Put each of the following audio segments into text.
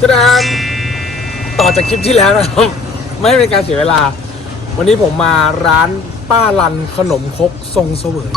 จะดามต่อจากคลิปที่แล้วนะครับ ไม่เป็นการเสียเวลา วันนี้ผมมาร้านป้าลันขนมคกทรงเสวย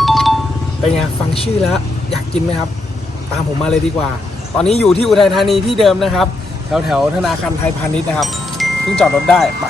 เป็นไงฟังชื่อแล้ว อยากกินไหมครับ ตามผมมาเลยดีกว่า ตอนนี้อยู่ที่อุทัยธานีที่เดิมนะครับ แถวแถวธนาคารไทยพาณิชย์นะครับเพิ่งจอดรถได้ไป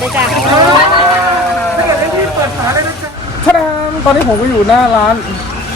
ป้าสิบบาเลยจ้ะทะดามตอนนี้ผมก็อยู่หน้าร้าน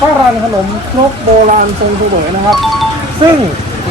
ป้ารันขนมครกโบราณทรงเสวยนะครับ ซึ่ง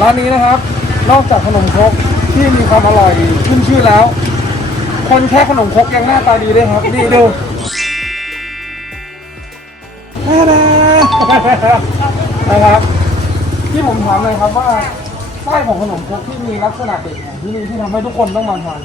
ร้านนี้นะครับ นอกจากขนมครกที่มีความอร่อยขึ้นชื่อแล้ว คนแค่ขนมครกยังหน้าตาดีด้วยครับนี่ดูแม่นะนะครับ ที่ผมถามเลยครับว่าไส้ของขนมครกที่มีลักษณะเด่นของที่นี่ที่ทำให้ทุกคนต้องมาทาน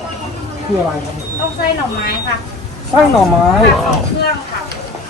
คืออะไรครับต้องใส่หน่อไม้ค่ะไส้หน่อไม้เครื่องค่ะ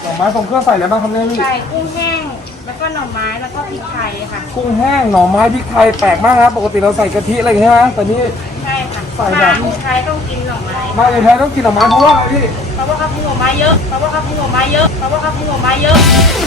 หน่อไม้ทรงเครื่องใส่แล้วบ้างครับเนี่ยพี่ใส่กุ้งแห้ง แล้วก็หน่อไม้แล้วก็พริกไทยค่ะ กุ้งแห้งหน่อไม้พริกไทยแปลกมากครับปกติเราใส่กะทิอะไรอย่างเงี้ยใช่ไหมแต่นี่ ใช่ค่ะใส่แบบ มาอุทัยต้องกินหน่อไม้ มาในไทยต้องกินหน่อไม้เพราะว่าอะไรพี่เพราะว่าเขาพิงหน่อไม้เยอะ เพราะว่าเขาพิงหน่อไม้เยอะ เพราะว่าเขาพิงหน่อไม้เยอะ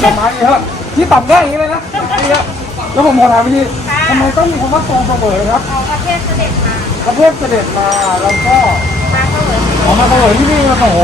หน่อไม้เยอะที่ต่ำได้อย่างนี้เลยนะนี่ครับแล้วผมขอถามพี่ทำไมต้องมีคำว่าทรงเสมอครับ ของประเทศเสด็จมาประเทศเสด็จมาแล้วก็ มาเข้าเลยออกมาเสวยที่นี่นะโอ้โห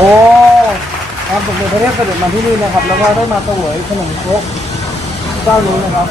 ครับผมเป็นประเทศเสด็จมาที่นี่นะครับ แล้วก็ได้มาเสวยขนมครกเจ้านี้นะครับ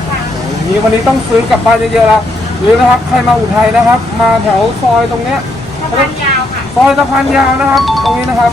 นี่วันนี้ต้องซื้อกลับบ้านเยอะๆแล้วหรือนะครับใครมาอุทัยนะครับ มาแถวซอยตรงเนี้ยสะพานยาวค่ะซอยสะพานยาวนะครับ ตรงนี้นะครับ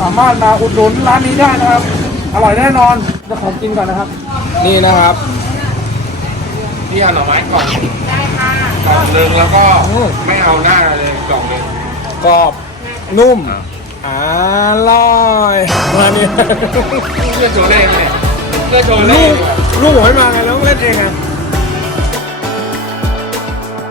สามารถมาอุดหนุนร้านนี้ได้นะครับ อร่อยแน่นอนจะขอกินก่อนนะครับ นี่นะครับพี่เอาหน่อไม้กล่องได้ค่ะกล่องหนึ่งแล้วก็อืมไม่เอาหน้าเลยกล่องหนึ่งกรอบ นุ่มอร่อยมานี่เพื่อโชว์เลขเลยเพื่อโชว์เลลูขกลูกผมไม่มาไงแล้วต้องเล่นเองไง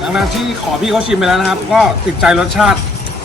หลังจากที่ขอพี่เขาชิมไปแล้วนะครับ ก็ติดใจรสชาติ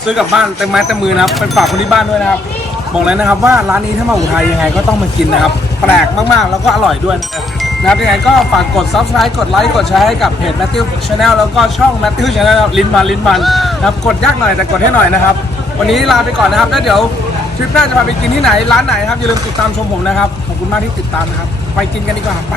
ซื้อกลับบ้านเต็มไม้เต็มมือนะครับเป็นฝากคนที่บ้านด้วยนะครับ บอกเลยนะครับว่าร้านนี้ถ้ามาอุทัยยังไงก็ต้องมากินนะครับ แปลกมากๆแล้วก็อร่อยด้วยนะครับ นะครับยังไงก็ฝากกด subscribe กดไลค์กดแชร์ให้กับเพจ Matthew Channel แล้วก็ช่อง Matthew Channel ลิ้นมันลิ้นมันนะครับกดยากหน่อยแต่กดให้หน่อยนะครับ วันนี้ลาไปก่อนนะครับแล้วเดี๋ยวทริปหน้าจะพาไปกินที่ไหนร้านไหนครับอย่าลืมติดตามชมผมนะครับขอบคุณมากที่ติดตามนะครับไปกินกันดีกว่าไป